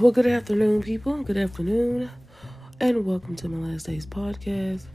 Well, good afternoon, people. Good afternoon, and welcome to my last day's podcast.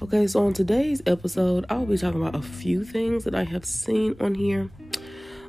Okay, so on today's episode, I'll be talking about a few things that I have seen on here.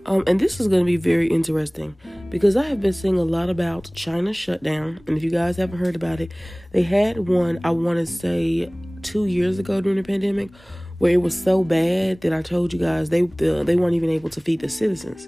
Um, and this is going to be very interesting because I have been seeing a lot about China shutdown. And if you guys haven't heard about it, they had one, I want to say, two years ago during the pandemic where it was so bad that I told you guys they the, they weren't even able to feed the citizens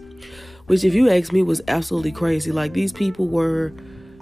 which if you ask me was absolutely crazy. Like these people were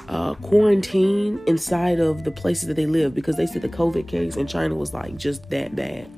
uh, quarantined inside of the places that they live because they said the COVID case in China was like just that bad.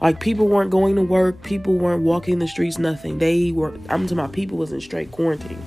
Like people weren't going to work, people weren't walking the streets, nothing. They were. I'm talking about people was in straight quarantine.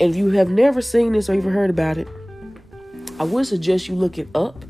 And if you have never seen this or even heard about it, I would suggest you look it up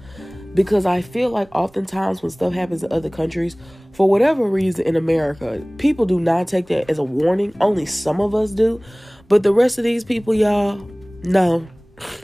because I feel like oftentimes when stuff happens in other countries, for whatever reason in America, people do not take that as a warning. Only some of us do. But the rest of these people, y'all, no,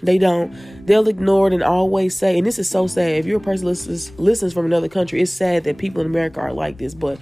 they don't. They'll ignore it and always say, and this is so sad. If you're a person listens listens from another country, it's sad that people in America are like this. But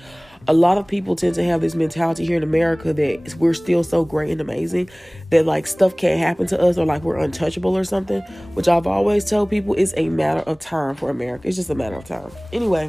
a lot of people tend to have this mentality here in America that we're still so great and amazing that like stuff can't happen to us or like we're untouchable or something. Which I've always told people is a matter of time for America. It's just a matter of time. Anyway,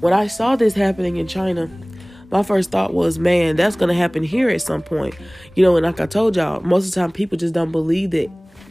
when I saw this happening in China, my first thought was, man, that's gonna happen here at some point. You know, and like I told y'all, most of the time people just don't believe that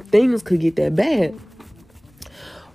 things could get that bad.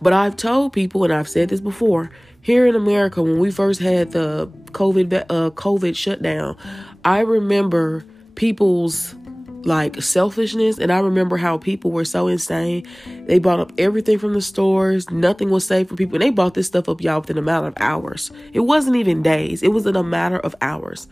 But I've told people, and I've said this before, here in America, when we first had the COVID uh, COVID shutdown, I remember people's like selfishness, and I remember how people were so insane. They bought up everything from the stores. Nothing was safe for people. And they bought this stuff up, y'all, within a matter of hours. It wasn't even days. It was in a matter of hours.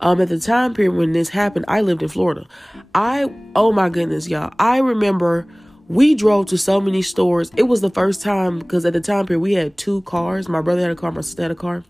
Um, at the time period when this happened, I lived in Florida. I, oh my goodness, y'all, I remember we drove to so many stores. It was the first time because at the time period we had two cars. My brother had a car, my sister had a car.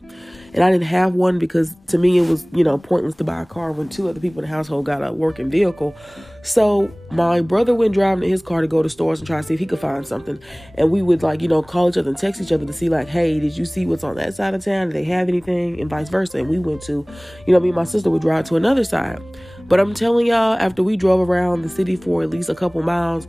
And I didn't have one because to me it was, you know, pointless to buy a car when two other people in the household got a working vehicle. So my brother went driving in his car to go to stores and try to see if he could find something. And we would like, you know, call each other and text each other to see like, hey, did you see what's on that side of town? Did they have anything? And vice versa. And we went to, you know, me and my sister would drive to another side. But I'm telling y'all, after we drove around the city for at least a couple miles,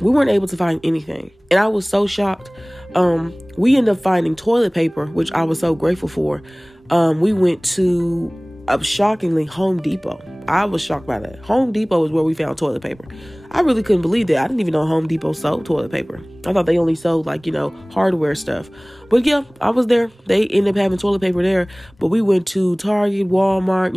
we weren't able to find anything. And I was so shocked. Um, we ended up finding toilet paper, which I was so grateful for. Um, we went to uh, shockingly Home Depot. I was shocked by that. Home Depot is where we found toilet paper. I really couldn't believe that. I didn't even know Home Depot sold toilet paper. I thought they only sold like, you know, hardware stuff. But yeah, I was there. They ended up having toilet paper there. But we went to Target, Walmart,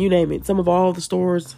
you name it. Some of all the stores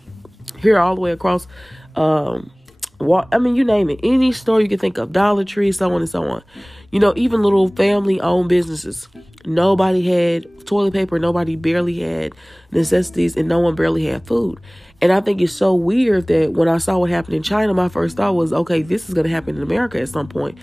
here all the way across um what I mean, you name it, any store you can think of, Dollar Tree, so on and so on. You know, even little family owned businesses. Nobody had toilet paper, nobody barely had necessities, and no one barely had food. And I think it's so weird that when I saw what happened in China, my first thought was, okay, this is going to happen in America at some point,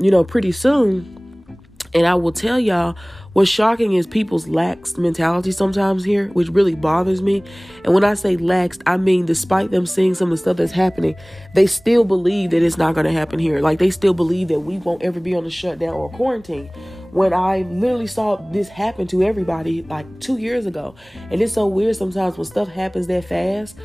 you know, pretty soon. And I will tell y'all what's shocking is people's lax mentality sometimes here, which really bothers me. And when I say lax, I mean despite them seeing some of the stuff that's happening, they still believe that it's not going to happen here. Like they still believe that we won't ever be on a shutdown or quarantine. When I literally saw this happen to everybody like two years ago. And it's so weird sometimes when stuff happens that fast,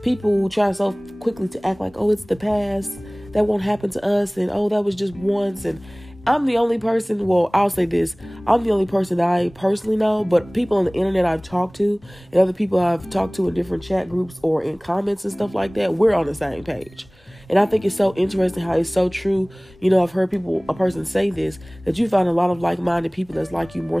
people try so quickly to act like, oh, it's the past. That won't happen to us. And oh, that was just once. And I'm the only person, well, I'll say this I'm the only person that I personally know, but people on the internet I've talked to and other people I've talked to in different chat groups or in comments and stuff like that, we're on the same page. And I think it's so interesting how it's so true. You know, I've heard people, a person say this, that you find a lot of like minded people that's like you more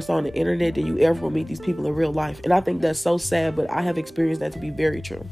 so on the internet than you ever will meet these people in real life. And I think that's so sad, but I have experienced that to be very true.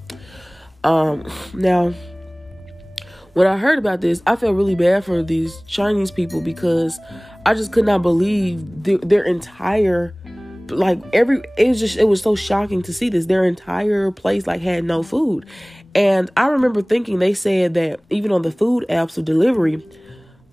Um, now, when I heard about this, I felt really bad for these Chinese people because I just could not believe their, their entire like every it was just it was so shocking to see this. Their entire place like had no food. And i remember thinking they said that even on the food apps of delivery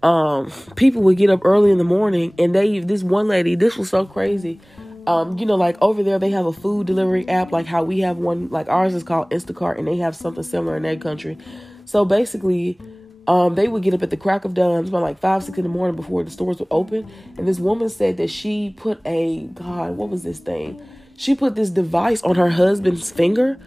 um people would get up early in the morning and they this one lady this was so crazy. Um you know like over there they have a food delivery app like how we have one like ours is called instacart and they have something similar in that country so basically, um, they would get up at the crack of dawn, about like five, six in the morning before the stores would open. And this woman said that she put a God, what was this thing? She put this device on her husband's finger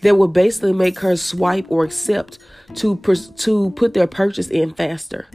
that would basically make her swipe or accept to to put their purchase in faster.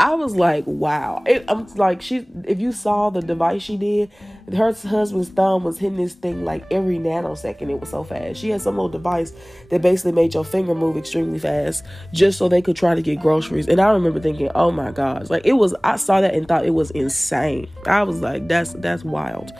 I was like, wow. It, I'm like, she. If you saw the device she did, her husband's thumb was hitting this thing like every nanosecond. It was so fast. She had some little device that basically made your finger move extremely fast, just so they could try to get groceries. And I remember thinking, oh my gosh, like it was. I saw that and thought it was insane. I was like, that's that's wild.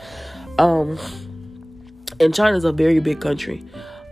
Um, and China's a very big country.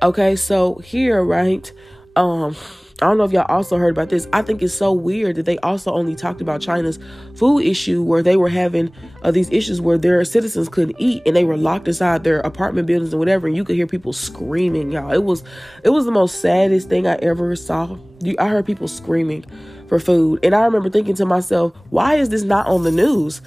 Okay, so here, right, um I don't know if y'all also heard about this. I think it's so weird that they also only talked about China's food issue where they were having uh, these issues where their citizens couldn't eat and they were locked inside their apartment buildings and whatever and you could hear people screaming, y'all. It was it was the most saddest thing I ever saw. I heard people screaming for food and I remember thinking to myself, why is this not on the news?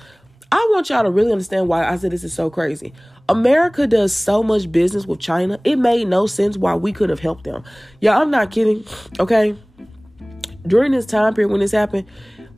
I want y'all to really understand why I said this is so crazy. America does so much business with China. It made no sense why we could have helped them. Yeah, I'm not kidding. Okay. During this time period when this happened,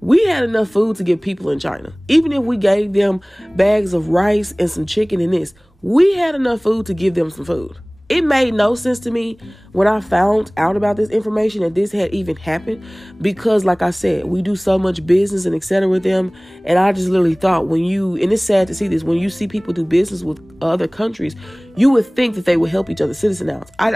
we had enough food to give people in China. Even if we gave them bags of rice and some chicken and this, we had enough food to give them some food it made no sense to me when I found out about this information that this had even happened because like I said, we do so much business and etc with them and I just literally thought when you and it's sad to see this when you see people do business with other countries, you would think that they would help each other citizen out. I,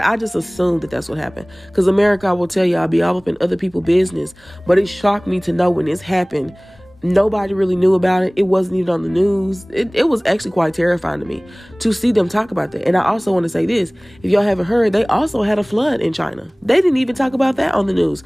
I just assumed that that's what happened because America I will tell you I'll be all up in other people's business, but it shocked me to know when this happened Nobody really knew about it. It wasn't even on the news. It, it was actually quite terrifying to me to see them talk about that. And I also want to say this if y'all haven't heard, they also had a flood in China. They didn't even talk about that on the news.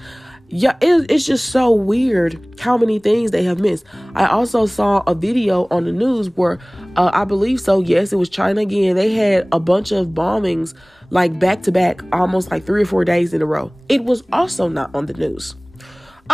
Yeah, it, it's just so weird how many things they have missed. I also saw a video on the news where uh, I believe so. Yes, it was China again. They had a bunch of bombings like back to back, almost like three or four days in a row. It was also not on the news.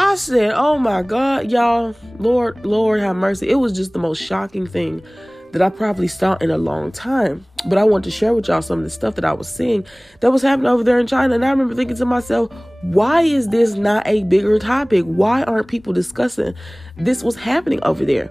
I said, oh my God, y'all, Lord, Lord have mercy. It was just the most shocking thing that I probably saw in a long time. But I want to share with y'all some of the stuff that I was seeing that was happening over there in China. And I remember thinking to myself, why is this not a bigger topic? Why aren't people discussing this was happening over there?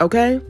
Okay.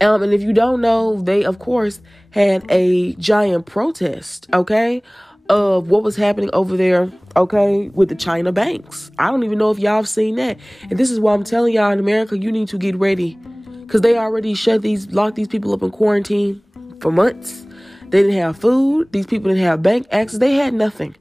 Um, and if you don't know, they of course had a giant protest, okay, of what was happening over there, okay, with the China banks. I don't even know if y'all have seen that. And this is why I'm telling y'all in America, you need to get ready. Because they already shut these, locked these people up in quarantine for months. They didn't have food. These people didn't have bank access. They had nothing.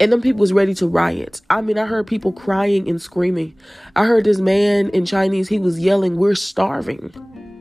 And them people was ready to riot. I mean, I heard people crying and screaming. I heard this man in Chinese, he was yelling, We're starving.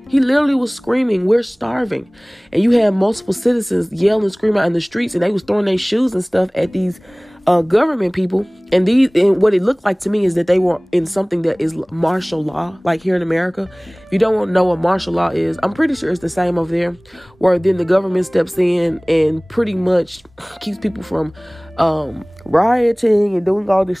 He literally was screaming, "We're starving," and you had multiple citizens yelling, and screaming out in the streets, and they was throwing their shoes and stuff at these uh, government people. And these, and what it looked like to me is that they were in something that is martial law, like here in America. If you don't know what martial law is, I'm pretty sure it's the same over there, where then the government steps in and pretty much keeps people from um, rioting and doing all this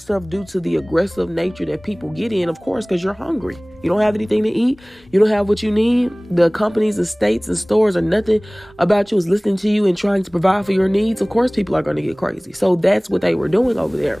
stuff due to the aggressive nature that people get in, of course, because you're hungry. You don't have anything to eat. You don't have what you need. The companies, the states, and stores are nothing about you is listening to you and trying to provide for your needs. Of course, people are going to get crazy. So that's what they were doing over there.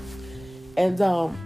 And um,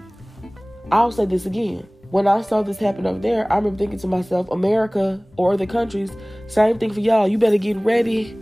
I'll say this again. When I saw this happen over there, I remember thinking to myself, America or the countries, same thing for y'all. You better get ready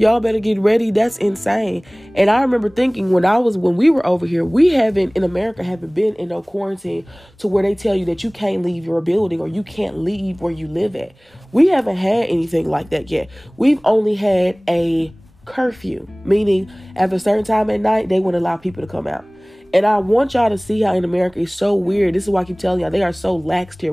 Y'all better get ready. That's insane. And I remember thinking when I was when we were over here, we haven't in America haven't been in no quarantine to where they tell you that you can't leave your building or you can't leave where you live at. We haven't had anything like that yet. We've only had a curfew, meaning at a certain time at night they wouldn't allow people to come out. And I want y'all to see how in America it's so weird. This is why I keep telling y'all they are so laxed here,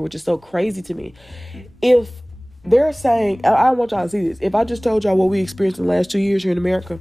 which is so crazy to me. If they're saying, I, I want y'all to see this. If I just told y'all what we experienced in the last two years here in America,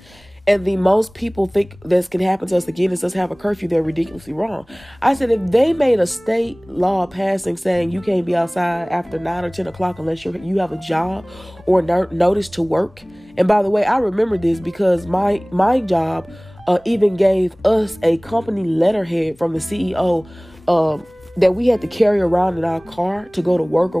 and the most people think this can happen to us again is us have a curfew, they're ridiculously wrong. I said if they made a state law passing saying you can't be outside after nine or ten o'clock unless you you have a job or no, notice to work. And by the way, I remember this because my my job uh, even gave us a company letterhead from the CEO. Um, that we had to carry around in our car to go to work or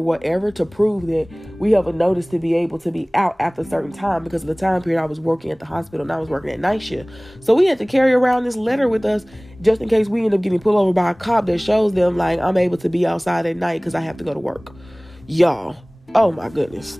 whatever to prove that we have a notice to be able to be out after a certain time because of the time period I was working at the hospital and I was working at night shift. So we had to carry around this letter with us just in case we end up getting pulled over by a cop that shows them like I'm able to be outside at night because I have to go to work. Y'all, oh my goodness.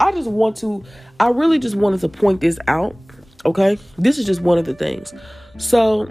I just want to, I really just wanted to point this out Okay, this is just one of the things. So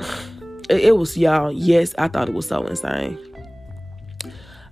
it, it was y'all. Yes, I thought it was so insane.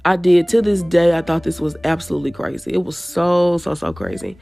I did to this day. I thought this was absolutely crazy. It was so so so crazy.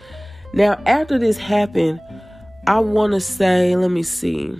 Now after this happened, I want to say, let me see.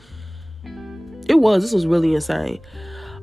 It was this was really insane.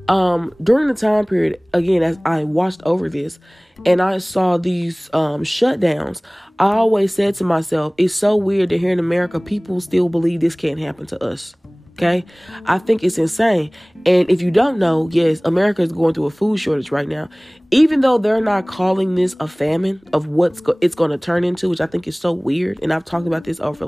Um, during the time period, again, as I watched over this and I saw these um, shutdowns, I always said to myself, it's so weird that here in America, people still believe this can't happen to us. Okay. I think it's insane. And if you don't know, yes, America is going through a food shortage right now. Even though they're not calling this a famine of what's go- it's going to turn into, which I think is so weird. And I've talked about this over the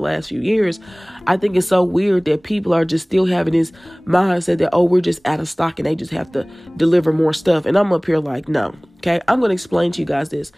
last few years. I think it's so weird that people are just still having this mindset that, oh, we're just out of stock and they just have to deliver more stuff. And I'm up here like, no. Okay. I'm going to explain to you guys this.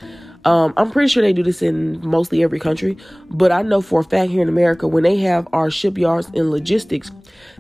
Um, I'm pretty sure they do this in mostly every country, but I know for a fact here in America, when they have our shipyards and logistics,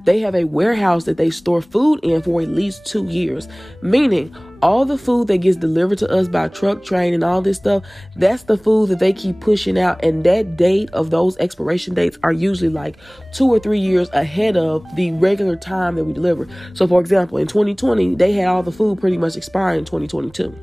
they have a warehouse that they store food in for at least two years. Meaning, all the food that gets delivered to us by truck, train, and all this stuff, that's the food that they keep pushing out. And that date of those expiration dates are usually like two or three years ahead of the regular time that we deliver. So, for example, in 2020, they had all the food pretty much expire in 2022.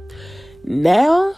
Now,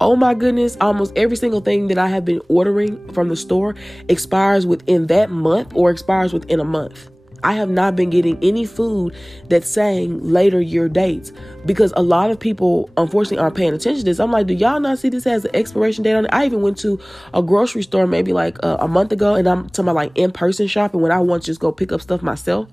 oh my goodness, almost every single thing that I have been ordering from the store expires within that month or expires within a month. I have not been getting any food that's saying later year dates because a lot of people unfortunately aren't paying attention to this. I'm like, do y'all not see this has an expiration date on it? I even went to a grocery store maybe like a, a month ago and I'm talking about like in person shopping when I want to just go pick up stuff myself.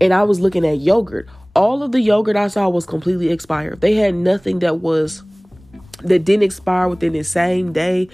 And I was looking at yogurt. All of the yogurt I saw was completely expired. They had nothing that was that didn't expire within the same day,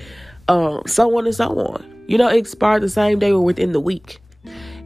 um, so on and so on. You know, expired the same day or within the week.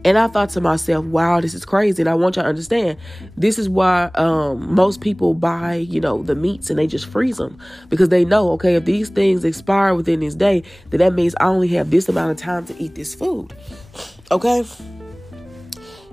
And I thought to myself, wow, this is crazy. And I want you to understand this is why um, most people buy, you know, the meats and they just freeze them because they know, okay, if these things expire within this day, then that means I only have this amount of time to eat this food. Okay.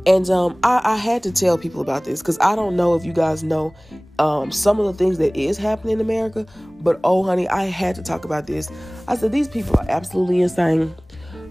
And um, I, I had to tell people about this because I don't know if you guys know um, some of the things that is happening in America, but oh, honey, I had to talk about this. I said, these people are absolutely insane.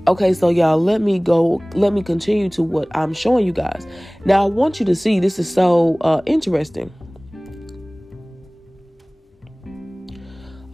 Okay, so y'all, let me go, let me continue to what I'm showing you guys. Now, I want you to see this is so uh, interesting.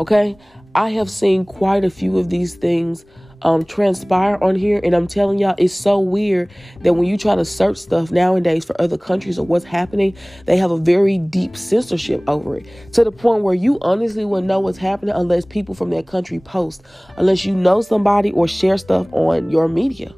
Okay, I have seen quite a few of these things um, transpire on here. And I'm telling y'all, it's so weird that when you try to search stuff nowadays for other countries or what's happening, they have a very deep censorship over it to the point where you honestly will know what's happening unless people from that country post, unless you know somebody or share stuff on your media.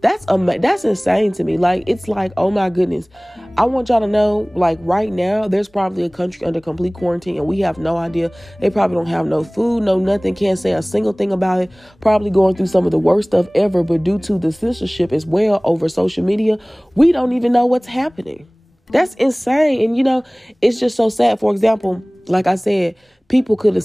That's ama- that's insane to me. Like it's like, oh my goodness. I want y'all to know, like right now, there's probably a country under complete quarantine and we have no idea. They probably don't have no food, no nothing, can't say a single thing about it. Probably going through some of the worst stuff ever, but due to the censorship as well over social media, we don't even know what's happening. That's insane. And you know, it's just so sad. For example, like I said, people could have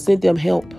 sent them help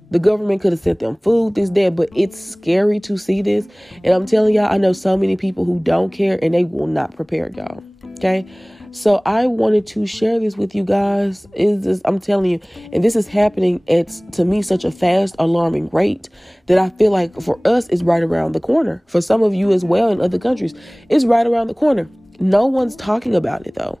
the government could have sent them food, this, that, but it's scary to see this. And I'm telling y'all, I know so many people who don't care and they will not prepare y'all. Okay. So I wanted to share this with you guys. Is this I'm telling you, and this is happening at to me such a fast, alarming rate that I feel like for us it's right around the corner. For some of you as well in other countries, it's right around the corner. No one's talking about it though.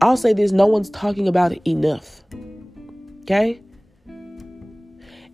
I'll say this, no one's talking about it enough. Okay?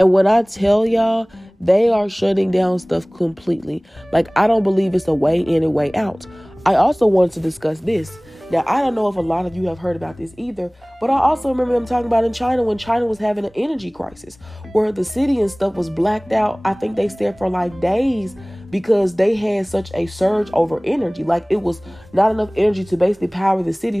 And when I tell y'all, they are shutting down stuff completely. Like, I don't believe it's a way in and way out. I also wanted to discuss this. Now, I don't know if a lot of you have heard about this either, but I also remember them talking about in China when China was having an energy crisis where the city and stuff was blacked out. I think they stayed for like days because they had such a surge over energy. Like it was not enough energy to basically power the city.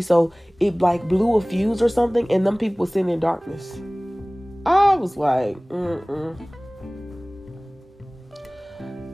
So it like blew a fuse or something, and them people were sitting in darkness. I was like, mm mm.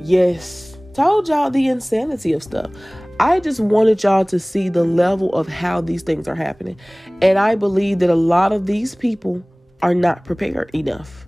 Yes, told y'all the insanity of stuff. I just wanted y'all to see the level of how these things are happening. And I believe that a lot of these people are not prepared enough.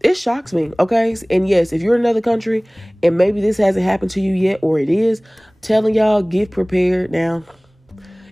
It shocks me, okay? And yes, if you're in another country and maybe this hasn't happened to you yet, or it is, telling y'all get prepared now.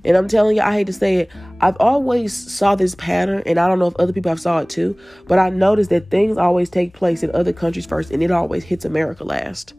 And I'm telling you, I hate to say it, I've always saw this pattern, and I don't know if other people have saw it too, but I noticed that things always take place in other countries first, and it always hits America last.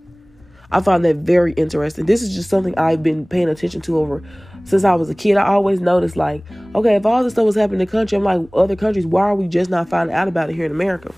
I find that very interesting. This is just something I've been paying attention to over since I was a kid. I always noticed like, okay, if all this stuff was happening in the country, I'm like, other countries, why are we just not finding out about it here in America?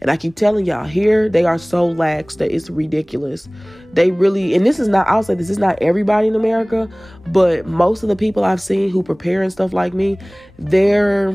And I keep telling y'all, here they are so lax that it's ridiculous. They really, and this is not, I'll say this is not everybody in America, but most of the people I've seen who prepare and stuff like me, they're,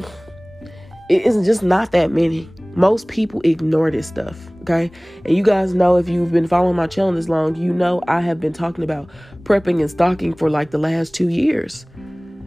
it isn't just not that many. Most people ignore this stuff, okay? And you guys know if you've been following my channel this long, you know I have been talking about prepping and stocking for like the last two years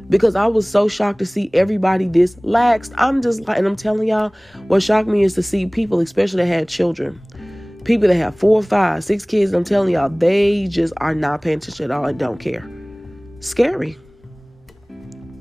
because I was so shocked to see everybody this laxed. I'm just like, and I'm telling y'all, what shocked me is to see people, especially that had children, people that have four, five, six kids. I'm telling y'all, they just are not paying attention at all and don't care. Scary.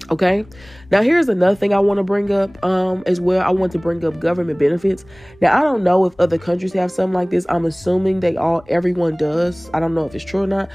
Okay. Now here's another thing I want to bring up um, as well. I want to bring up government benefits. Now I don't know if other countries have something like this. I'm assuming they all everyone does. I don't know if it's true or not.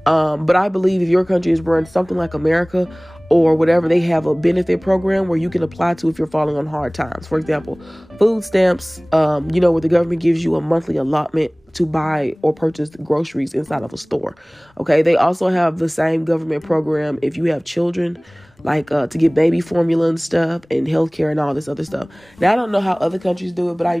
Um, but I believe if your country is run something like America, or whatever, they have a benefit program where you can apply to if you're falling on hard times. For example, food stamps, um, you know, where the government gives you a monthly allotment to buy or purchase groceries inside of a store. Okay, they also have the same government program if you have children, like uh, to get baby formula and stuff, and healthcare and all this other stuff. Now, I don't know how other countries do it, but I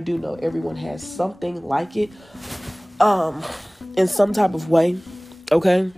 do know everyone has something like it um, in some type of way. Okay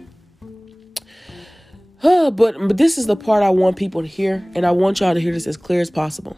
but but this is the part I want people to hear, and I want y'all to hear this as clear as possible.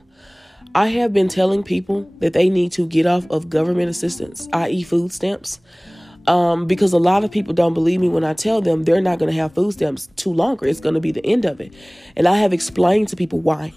I have been telling people that they need to get off of government assistance, i.e., food stamps, um, because a lot of people don't believe me when I tell them they're not going to have food stamps too longer. It's going to be the end of it, and I have explained to people why.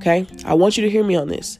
Okay, I want you to hear me on this.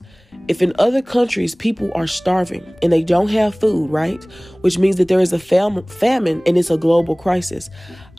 If in other countries people are starving and they don't have food, right, which means that there is a fam- famine and it's a global crisis,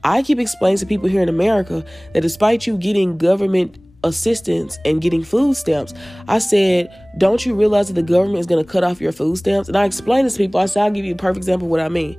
I keep explaining to people here in America that despite you getting government assistance and getting food stamps, I said, don't you realize that the government is going to cut off your food stamps? And I explained this to people. I said, I'll give you a perfect example of what I mean.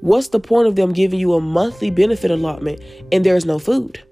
What's the point of them giving you a monthly benefit allotment and there's no food?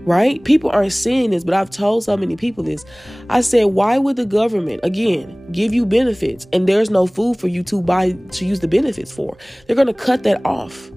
Right? People aren't seeing this, but I've told so many people this. I said, why would the government, again, give you benefits and there's no food for you to buy to use the benefits for? They're going to cut that off.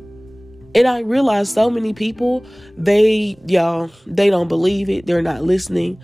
And I realize so many people, they y'all, they don't believe it. They're not listening.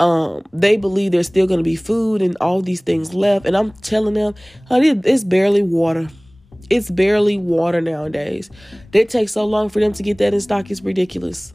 Um, they believe there's still gonna be food and all these things left. And I'm telling them, honey, it's barely water. It's barely water nowadays. It takes so long for them to get that in stock, it's ridiculous.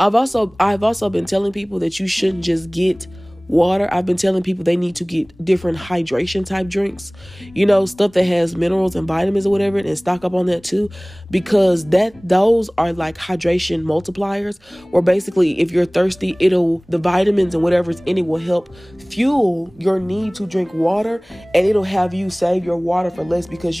I've also I've also been telling people that you shouldn't just get water. I've been telling people they need to get different hydration type drinks, you know, stuff that has minerals and vitamins or whatever, and stock up on that too, because that those are like hydration multipliers. Where basically, if you're thirsty, it'll the vitamins and whatever's in it will help fuel your need to drink water, and it'll have you save your water for less because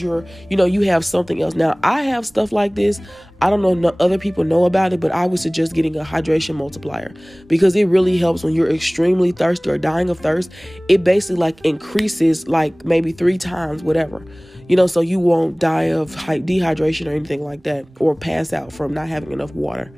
you're, you know, you have something else. Now, I have stuff like this. I don't know no other people know about it, but I would suggest getting a hydration multiplier because it really helps when you're extremely thirsty or dying of thirst. It basically like increases like maybe three times whatever, you know, so you won't die of dehydration or anything like that or pass out from not having enough water.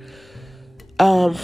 Um,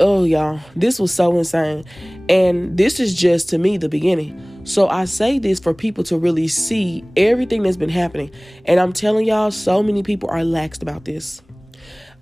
oh y'all, this was so insane, and this is just to me the beginning. So I say this for people to really see everything that's been happening. And I'm telling y'all, so many people are laxed about this.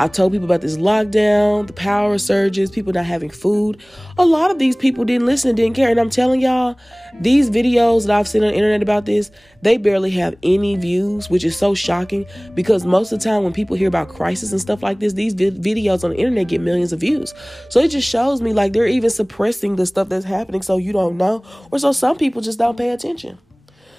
I told people about this lockdown, the power surges, people not having food. A lot of these people didn't listen, didn't care. And I'm telling y'all, these videos that I've seen on the internet about this, they barely have any views, which is so shocking because most of the time when people hear about crisis and stuff like this, these videos on the internet get millions of views. So it just shows me like they're even suppressing the stuff that's happening so you don't know, or so some people just don't pay attention.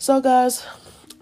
So, guys,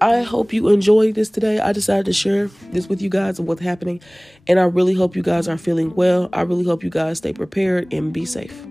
I hope you enjoyed this today. I decided to share this with you guys of what's happening. And I really hope you guys are feeling well. I really hope you guys stay prepared and be safe.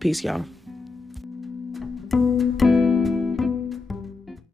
Peace, y'all.